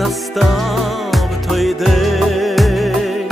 настав той день,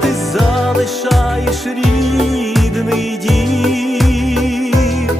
ти залишаєш рідний дім,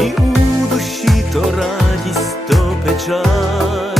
і у душі то радість, то печаль,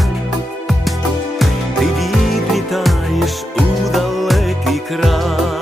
ти відлітаєш у далекий край.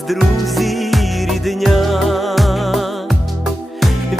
Зібрались друзі рідня,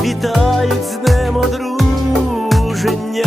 вітають з днем одруження.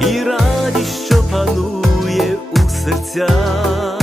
І радість, що панує у серцях.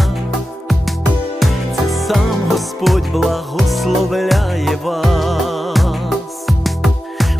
Це сам Господь благословляє вас,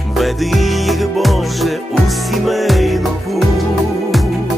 веди їх, Боже, у сімейну путь,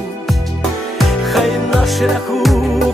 хай на шляху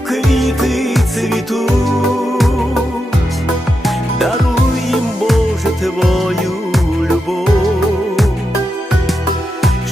квіти цвітуть, даруй їм, Боже, Твою любов,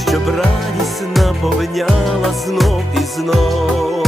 щоб радість наповняла знов і знов.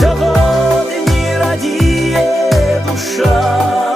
Сьогодні радіє душа,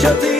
що ти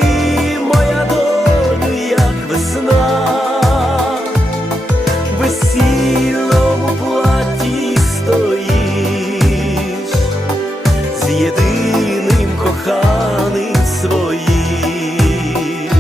з єдиним коханим своїм.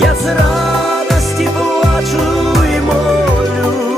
Я з радості плачу і молюсь,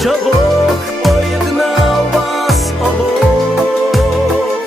що Бог поєднав вас обох,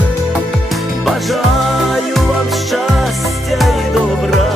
бажаю вам щастя і добра,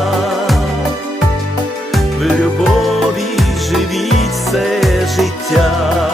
в любові живіть все життя.